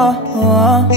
oh, oh.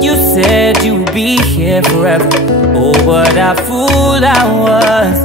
You said you'd be here forever. Oh, what a fool I was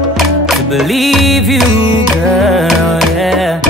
To believe you, girl, yeah.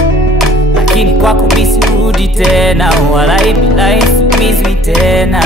Lakini kwako mi rudi tena Wala ibilai sumizwi tena.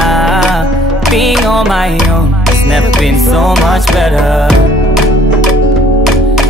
Being on my own It's never been so much better.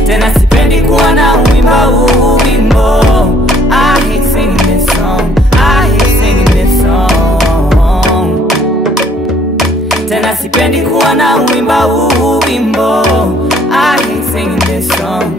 Tena sipendi kuwa na uimba uimbo sipendi kuwa na uimba huu wimbo. I hate singing this song.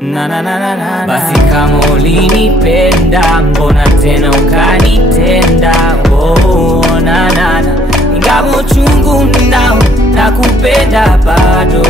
Na, na, na, na, na. Basi kama ulinipenda, mbona tena ukanitenda? Oh, na, na, na. Ingawa uchungu Na nakupenda bado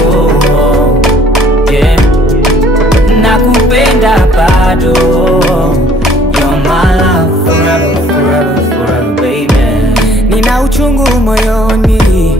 uchungu moyoni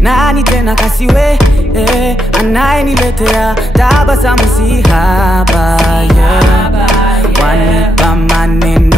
nani tena kasiwe eh, anayeniletea tabasamu si haba yeah. wanipa maneno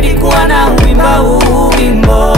Tena sipendi kuwa na uimba huu wimbo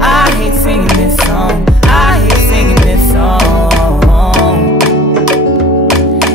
I hate singing this song I hate singing this song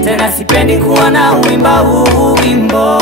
Tena sipendi kuwa na uimba huu wimbo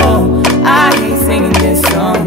I hate singing this song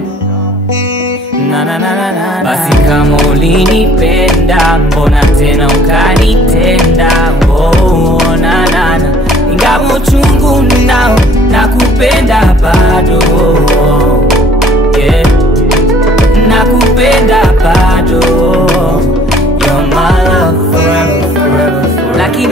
na, na, na, na, na. Basi kama ulinipenda mbona tena ukanitenda oh, na, na, na. Ingawa uchungu nao nakupenda bado yeah.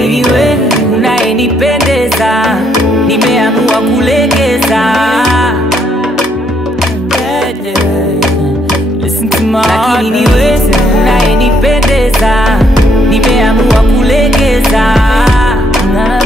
kweli we unayenipendeza, nimeamua kulegeza. Lakini ni we unayenipendeza, nimeamua kulegeza. Na,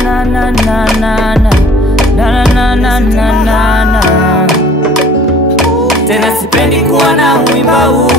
Tena sipendi kuwa na uimba huu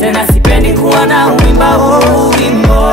tena sipendi kuona uimba huu wimbo.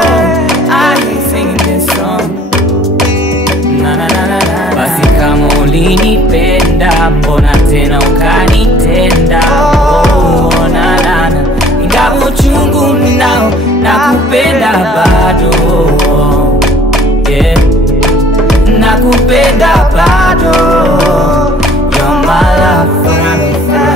Basi kama ulinipenda mbona tena uka